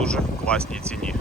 дуже класній ціні.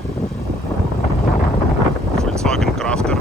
Volkswagen Crafter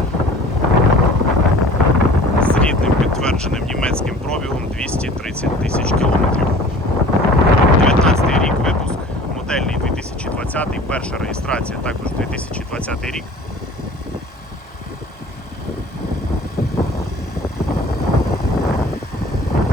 з рідним підтвердженим німецьким пробігом 230 тисяч кілометрів. 19 рік випуск, модельний 2020, перша реєстрація також 2020 рік.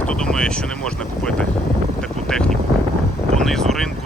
Хто думає, що не можна купити таку техніку по низу ринку,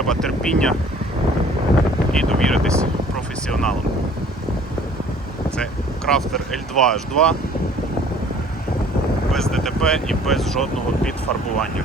треба терпіння і довіритись професіоналам. Це Crafter L2H2 без ДТП і без жодного підфарбування.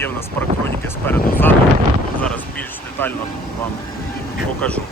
Є в нас парктроніки спереду ззаду. Зараз більш детально вам покажу.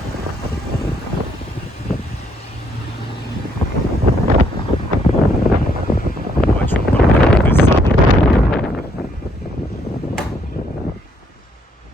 Бачу парктроніки ззаду.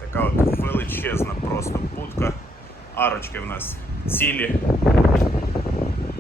Така от величезна просто будка. Арочки в нас цілі.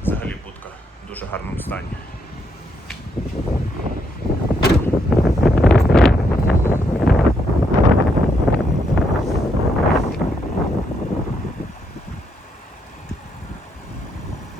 Взагалі будка в дуже гарному стані.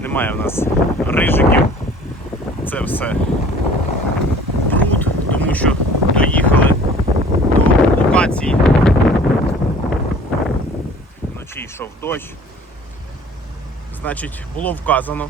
Немає в нас рижиків. Це все бруд, тому що доїхали до локації. Вночі йшов дощ. Значить, було вказано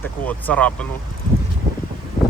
таку от царапину.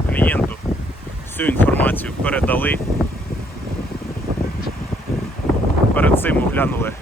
Клієнту всю інформацію передали. Перед цим оглянули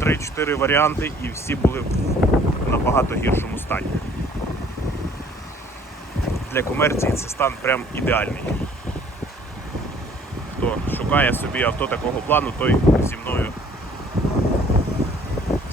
3-4 варіанти і всі були в набагато гіршому стані. Для комерції це стан прям ідеальний. Шукає собі авто такого плану, той зі мною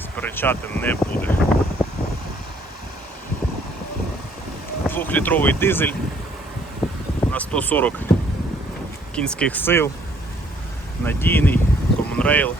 сперечати не буде. Двохлітровий дизель на 140 кінських сил, надійний, Common Rail.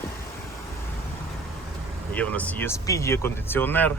Є в нас ESP, є кондиціонер.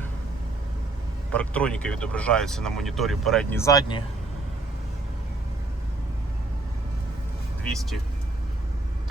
Парктроніки відображаються на моніторі передні задні.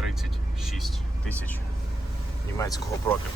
236 тисяч німецького пробігу.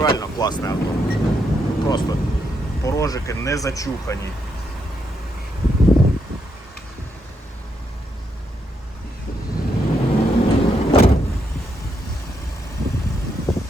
Реально класне авто. Просто порожики не зачухані.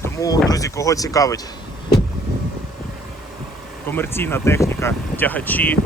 Тому, друзі, кого цікавить комерційна техніка, тягачі,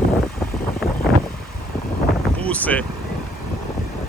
буси,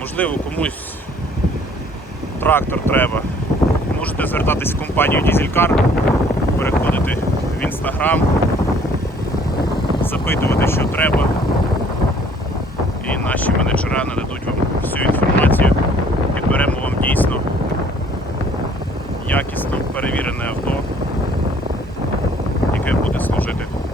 можливо, комусь трактор треба. Можете звертатись в компанію Дізелькар, переходити в інстаграм, запитувати, що треба. І наші менеджери нададуть вам всю інформацію.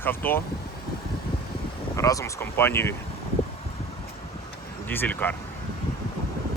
Перевірених авто разом з компанією Дізелькар.